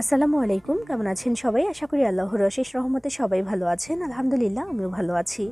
আসসালামু আলাইকুম, কেমন আছেন সবাই? আশা করি আল্লাহর অশেষ রহমতে সবাই ভালো আছেন। আলহামদুলিল্লাহ, আমিও ভালো আছি।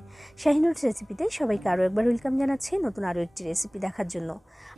শাহিনুর রেসিপিতে সবাইকে আরও একবার ওয়েলকাম জানাচ্ছি নতুন আরও একটি রেসিপি দেখার জন্য।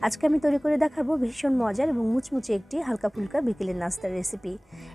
আজকে আমি তৈরি করে দেখাবো ভীষণ মজার এবং মুচমুচে একটি হালকা ফুলকা বিকেলের নাস্তার রেসিপি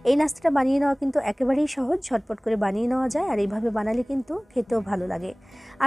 এই নাস্তাটা বানিয়ে নেওয়া কিন্তু একেবারেই সহজ, ঝটপট করে বানিয়ে নেওয়া যায় আর এইভাবে বানালে কিন্তু খেতেও ভালো লাগে।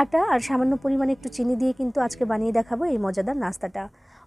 আটা আর সামান্য পরিমাণে একটু চিনি দিয়ে কিন্তু আজকে বানিয়ে দেখাবো এই মজাদার নাস্তাটা।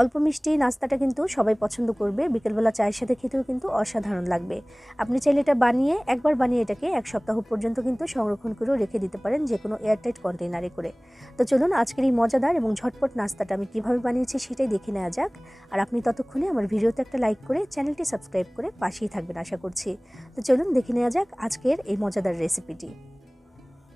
অল্প মিষ্টি নাস্তাটা কিন্তু সবাই পছন্দ করবে। বিকেলবেলা চায়ের সাথে খেতেও কিন্তু অসাধারণ লাগবে। আপনি চাইলে এটা বানিয়ে, একবার বানিয়ে এটাকে এক সপ্তাহ পর্যন্ত কিন্তু সংরক্ষণ করেও রেখে দিতে পারেন যে কোনো এয়ারটাইট কন্টেনারে করে। তো চলুন আজকের এই মজাদার এবং ঝটপট নাস্তাটা আমি কীভাবে বানিয়েছি সেটাই দেখে নেওয়া যাক। আর আপনি ততক্ষণে আমার ভিডিওতে একটা লাইক করে চ্যানেলটি সাবস্ক্রাইব করে পাশেই থাকবেন আশা করছি। তো চলুন দেখে নেওয়া যাক আজকের এই মজাদার রেসিপিটি।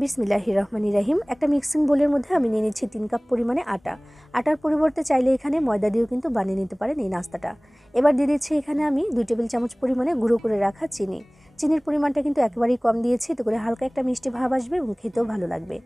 বিসমিল্লাহ রহমানি রাহিম একটা মিক্সিং বোলের মধ্যে আমি নিয়ে নিচ্ছি তিন কাপ পরিমাণে আটা। আটার পরিবর্তে চাইলে এখানে ময়দা দিয়েও কিন্তু বানিয়ে নিতে পারেন এই নাস্তাটা। এবার দিয়ে দিচ্ছি এখানে আমি দুই টেবিল চামচ পরিমাণে গুঁড়ো করে রাখা চিনি। চিনির পরিমাণটা কিন্তু একেবারেই কম দিয়েছি তো করে হালকা একটা মিষ্টি ভাব আসবে এবং খেতেও ভালো লাগবে।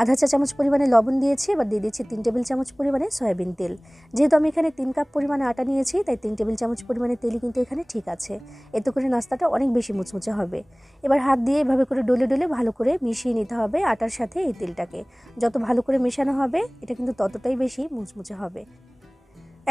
আধা চা চামচ পরিমাণে লবণ দিয়েছি, এবার দিয়ে দিচ্ছি তিন টেবিল চামচ পরিমাণে সয়াবিন তেল। যেহেতু আমি এখানে তিন কাপ পরিমাণে আটা নিয়েছি, তাই তিন টেবিল চামচ পরিমাণে তেলই কিন্তু এখানে ঠিক আছে। এতে করে নাস্তাটা অনেক বেশি মুচমুচে হবে। এবার হাত দিয়ে এভাবে করে ডলে ডলে ভালো করে মিশিয়ে নিতে হবে আটার সাথে এই তেলটাকে। যত ভালো করে মেশানো হবে, এটা কিন্তু ততটাই বেশি মুচমুচে হবে।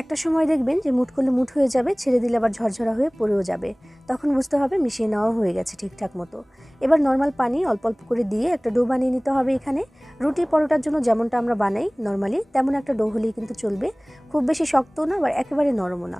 একটা সময় দেখবেন যে মুঠ করলে মুঠ হয়ে যাবে, ছেড়ে দিলে আবার ঝরঝরা হয়ে পড়েও যাবে। তখন বুঝতে হবে মিশিয়ে নেওয়া হয়ে গেছে ঠিকঠাক মতো। এবার নর্মাল পানি অল্প অল্প করে দিয়ে একটা ডো বানিয়ে নিতে হবে এখানে। রুটি পরোটার জন্য যেমনটা আমরা বানাই নর্মালি তেমন একটা ডো হলেই কিন্তু চলবে। খুব বেশি শক্ত না আবার একেবারে নরমও না।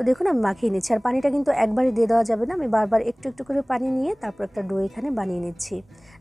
তো দেখুন, আমি মাখিয়ে নিচ্ছি। আর পানিটা কিন্তু একবারে দিয়ে দেওয়া যাবে না। আমি বারবার একটু একটু করে পানি নিয়ে তারপর একটা ডো এখানে বানিয়ে নিচ্ছি।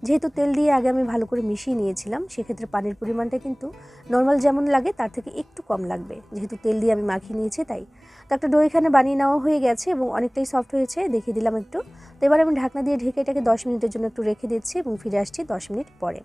যেহেতু তেল দিয়ে আগে আমি ভালো করে মিশিয়ে নিয়েছিলাম, সেক্ষেত্রে পানির পরিমাণটা কিন্তু নর্মাল যেমন লাগে, তার থেকে একটু কম লাগবে। যেহেতু তেল দিয়ে আমি মাখিয়ে নিয়েছি তাই। তো একটা ডো এখানে বানিয়ে নেওয়া হয়ে গেছে এবং অনেকটাই সফট হয়েছে, দেখিয়ে দিলাম একটু। তো এবার আমি ঢাকনা দিয়ে ঢেকে এটাকে দশ মিনিটের জন্য একটু রেখে দিচ্ছি এবং ফিরে আসছি দশ মিনিট পরে।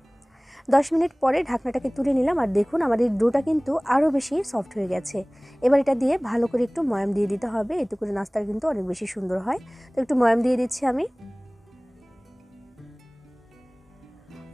দশ মিনিট পরে ঢাকনাটাকে তুলে নিলাম আর দেখুন আমাদের ডোটা কিন্তু আরও বেশি সফট হয়ে গেছে। এবার এটা দিয়ে ভালো করে একটু ময়াম দিয়ে দিতে হবে, এতে করে নাস্তাটা কিন্তু অনেক বেশি সুন্দর হয়। তো একটু ময়াম দিয়ে দিচ্ছি আমি।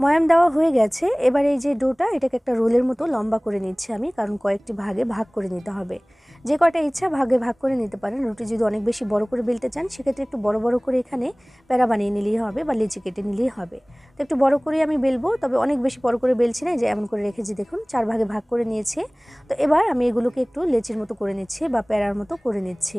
ময়াম দেওয়া হয়ে গেছে। এবার এই যে ডোটা, এটাকে একটা রোলের মতো লম্বা করে নিচ্ছি আমি, কারণ কয়েকটি ভাগে ভাগ করে নিতে হবে। যে কয়টা ইচ্ছা ভাগে ভাগ করে নিতে পারেন। রুটি যদি অনেক বেশি বড় করে বেলতে চান, সেক্ষেত্রে একটু বড় বড় করে এখানে প্যারা বানিয়ে নিলেই হবে বা লিচি কেটে নিলেই হবে। তো একটু বড় করে আমি বেলবো, তবে অনেক বেশি বড় করে বেলছি না, যে এমন করে রেখেছি দেখুন, চার ভাগে ভাগ করে নিয়েছি। তো এবার আমি এগুলোকে একটু লেচির মতো করে নিচ্ছি বা প্যারার মতো করে নিচ্ছি।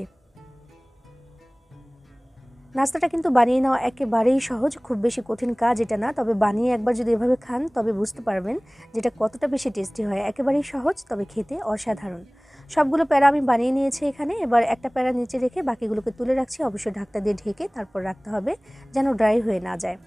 নাস্তাটা কিন্তু বানিয়ে নেওয়া একেবারেই সহজ, খুব বেশি কঠিন কাজ এটা না। তবে বানিয়ে একবার যদি এভাবে খান, তবে বুঝতে পারবেন যেটা কতটা বেশি টেস্টি হয়। একেবারেই সহজ, তবে খেতে অসাধারণ। সবগুলো প্যারা আমি বানিয়ে নিয়েছি এখানে। এবার একটা প্যারা নিচে রেখে বাকিগুলোকে তুলে রাখছি। অবশ্যই ঢাকটা দিয়ে ঢেকে তারপর রাখতে হবে যেন ড্রাই হয়ে না যায়।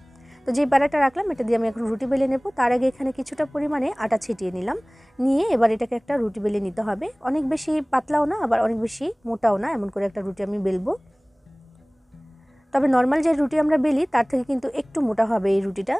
তো যে প্যারাটা রাখলাম, এটা দিয়ে আমি এখন রুটি বেলে নেব। তার আগে এখানে কিছুটা পরিমাণে আটা ছিটিয়ে নিলাম। নিয়ে এবার এটাকে একটা রুটি বেলে নিতে হবে। অনেক বেশি পাতলাও না, আবার অনেক বেশি মোটাও না। এমন করে একটা রুটি আমি বেলবো। তবে নর্মাল যে রুটি আমরা বেলি, তার থেকে কিন্তু একটু মোটা হবে এই রুটিটা।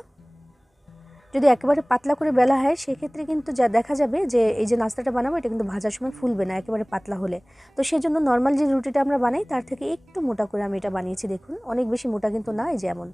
যদি একেবারে পাতলা করে বেলা হয়, সেক্ষেত্রে কিন্তু যা দেখা যাবে যে, এই যে নাস্তাটা বানাবো, এটা কিন্তু ভাজার সময় ফুলবে না, একেবারে পাতলা হলে। তো সেই জন্য নর্মাল যে রুটিটা আমরা বানাই, তার থেকে একটু মোটা করে আমি এটা বানিয়েছি, দেখুন। অনেক বেশি মোটা কিন্তু না, এই যে এমন।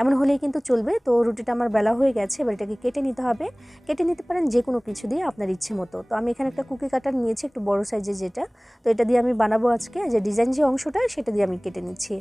এমন হলেই কিন্তু চলবে। তো রুটিটা আমার বেলা হয়ে গেছে, এবার এটাকে কেটে নিতে হবে। কেটে নিতে পারেন যে কোনো কিছু দিয়ে আপনার ইচ্ছে মতো। তো আমি এখানে একটা কুকি কাটার নিয়েছি, একটু বড় সাইজের যেটা। তো এটা দিয়ে আমি বানাবো আজকে। যে ডিজাইন যে অংশটা, সেটা দিয়ে আমি কেটে নিচ্ছি।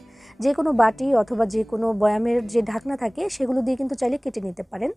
যে কোনো বাটি অথবা যে কোনো বয়ামের যে ঢাকনা থাকে, সেগুলো দিয়ে কিন্তু চাইলে কেটে নিতে পারেন।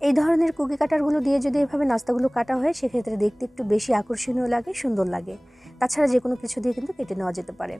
এই ধরনের কুকি কাটারগুলো দিয়ে যদি এভাবে নাস্তাগুলো কাটা হয়, সেক্ষেত্রে দেখতে একটু বেশি আকর্ষণীয় লাগে, সুন্দর লাগে। তাছাড়া যে কোনো কিছু দিয়ে কিন্তু কেটে নেওয়া যেতে পারে।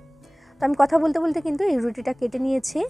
তো আমি কথা বলতে বলতে কিন্তু এই রুটিটা কেটে নিয়েছি।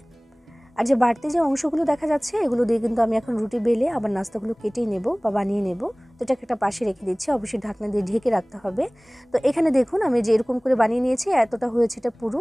আর যে বাড়তি যে অংশগুলো দেখা যাচ্ছে, এগুলো দিয়ে কিন্তু আমি এখন রুটি বেলে আবার নাস্তাগুলো কেটেই নেব বা বানিয়ে নেব। তো এটাকে একটা পাশে রেখে দিচ্ছি, অবশ্যই ঢাকনা দিয়ে ঢেকে রাখতে হবে। তো এখানে দেখুন, আমি যে এরকম করে বানিয়ে নিয়েছি, এতটা হয়েছে এটা পুরো।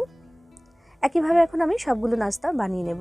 একইভাবে এখন আমি সবগুলো নাস্তা বানিয়ে নেব।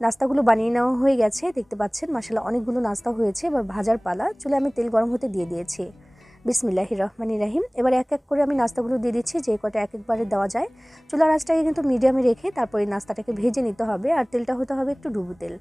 নাস্তাগুলো বানিয়ে নেওয়া হয়ে গেছে, দেখতে পাচ্ছেন মশলা অনেকগুলো নাস্তা হয়েছে, এবার ভাজার পালা। চুলে আমি তেল গরম হতে দিয়ে দিয়েছি। বিসমিল্লাহি রহমানি রাহিম। এবার এক এক করে আমি নাস্তাগুলো দিয়ে দিচ্ছি, যে কটা এক একবারে দেওয়া যায়। চুলার আঁচটাকে কিন্তু মিডিয়ামে রেখে তারপরে নাস্তাটাকে ভেজে নিতে হবে আর তেলটা হতে হবে একটু ডুবু তেল।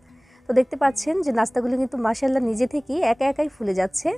তো দেখতে পাচ্ছেন যে নাস্তাগুলো কিন্তু মাসাল্লাহ নিজে থেকেই একা একাই ফুলে যাচ্ছে।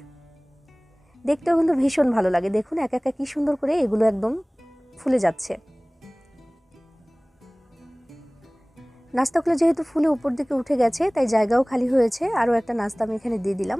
দেখতেও কিন্তু ভীষণ ভালো লাগে। দেখুন একা একা কী সুন্দর করে এগুলো একদম ফুলে যাচ্ছে। নাস্তাগুলো যেহেতু ফুলে উপর দিকে উঠে গেছে, তাই জায়গাও খালি হয়েছে। আরও একটা নাস্তা আমি এখানে দিয়ে দিলাম।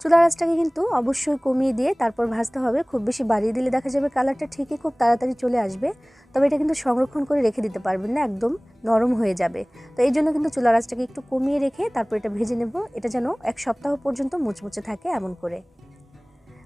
চুলার আঁচটাকে কিন্তু অবশ্যই কমিয়ে দিয়ে তারপর ভাজতে হবে। খুব বেশি বাড়িয়ে দিলে দেখা যাবে কালারটা ঠিকই খুব তাড়াতাড়ি চলে আসবে। তবে এটা কিন্তু সংরক্ষণ করে রেখে দিতে পারবেন না, একদম নরম হয়ে যাবে। তো এই জন্য কিন্তু চুলার আঁচটাকে একটু কমিয়ে রেখে তারপর এটা ভেজে নেব। এটা যেন এক সপ্তাহ পর্যন্ত মুচমুচে থাকে এমন করে।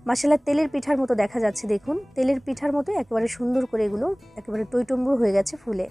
মাসালা তেলের পিঠার মতো দেখা যাচ্ছে, দেখুন। তেলের পিঠার মতো একেবারে সুন্দর করে এগুলো একেবারে টইটম্বুর হয়ে গেছে ফুলে।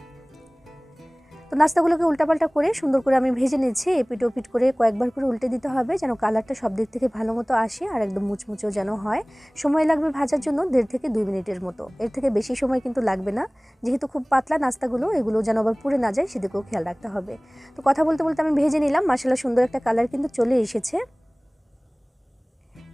তো নাস্তাগুলোকে উল্টাপাল্টা করে সুন্দর করে আমি ভেজে নিচ্ছি এপিট ওপিট করে কয়েকবার করে উল্টে দিতে হবে যেন কালারটা সব দিক থেকে ভালো মতো আসে আর একদম মুচমুচেও যেন হয়। সময় লাগবে ভাজার জন্য দেড় থেকে দুই মিনিটের মতো। এর থেকে বেশি সময় কিন্তু লাগবে না। যেহেতু খুব পাতলা নাস্তাগুলো, এগুলো যেন আবার পুড়ে না যায় সেদিকেও খেয়াল রাখতে হবে। তো কথা বলতে বলতে আমি ভেজে নিলাম মশলা সুন্দর একটা কালার কিন্তু চলে এসেছে।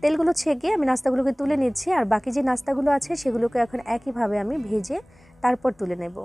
তেলগুলো ছেঁকে আমি নাস্তাগুলোকে তুলে নিচ্ছি আর বাকি যে নাস্তাগুলো আছে সেগুলোকে এখন একইভাবে আমি ভেজে তারপর তুলে নেব।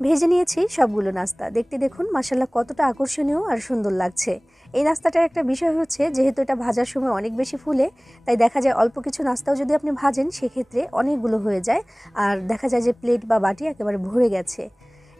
ভেজে নিয়েছি সবগুলো নাস্তা। দেখতে দেখুন মাসাল্লাহ কতটা আকর্ষণীয় আর সুন্দর লাগছে। এই নাস্তাটার একটা বিষয় হচ্ছে, যেহেতু এটা ভাজার সময় অনেক বেশি ফুলে, তাই দেখা যায় অল্প কিছু নাস্তাও যদি আপনি ভাজেন, সেক্ষেত্রে অনেকগুলো হয়ে যায়। আর দেখা যায় যে প্লেট বা বাটি একেবারে ভরে গেছে।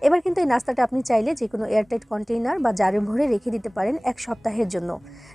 এবার কিন্তু এই নাস্তাটা আপনি চাইলে যে কোনো এয়ারটাইট কন্টেইনার বা জারে ভরে রেখে দিতে পারেন এক সপ্তাহের জন্য।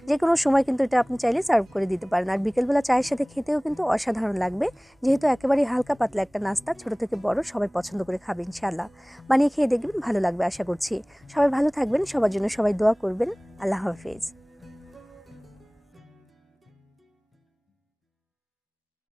যে কোনো সময় কিন্তু এটা আপনি চাইলে সার্ভ করে দিতে পারেন। আর বিকেলবেলা চায়ের সাথে খেতেও কিন্তু অসাধারণ লাগবে। যেহেতু একেবারেই হালকা পাতলা একটা নাস্তা, ছোট থেকে বড় সবাই পছন্দ করে খাবে ইনশাআল্লাহ। বানিয়ে খেয়ে দেখবেন ভালো লাগবে আশা করছি। সবাই ভালো থাকবেন, সবার জন্য সবাই দোয়া করবেন। আল্লাহ হাফিজ।